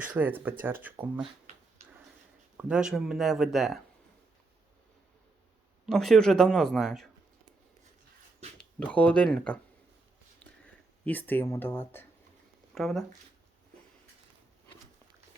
Пішли з батярчиком ми. Куди ж він мене веде? Ну, всі вже давно знають. До холодильника. Їсти йому давати. Правда?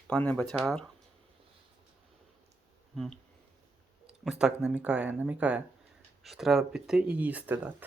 Пане батяр. Ось так намікає, намікає, що треба піти і їсти дати.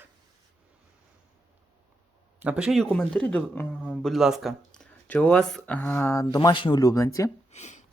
Напишіть у коментарі, е, будь ласка, чи у вас е, домашні улюбленці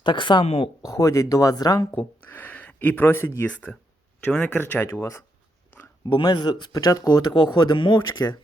так само ходять до вас зранку і просять їсти? Чи вони кричать у вас? Бо ми спочатку отакого ходимо мовчки,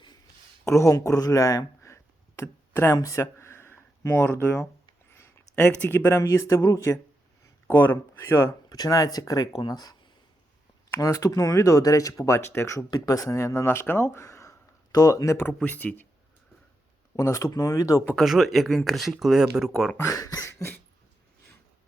кругом кружляємо, тремся мордою. А як тільки беремо їсти в руки, корм, все, починається крик у нас. У наступному відео, до речі, побачите, якщо ви підписані на наш канал, то не пропустіть. У наступному відео покажу, як він кричить, коли я беру корм.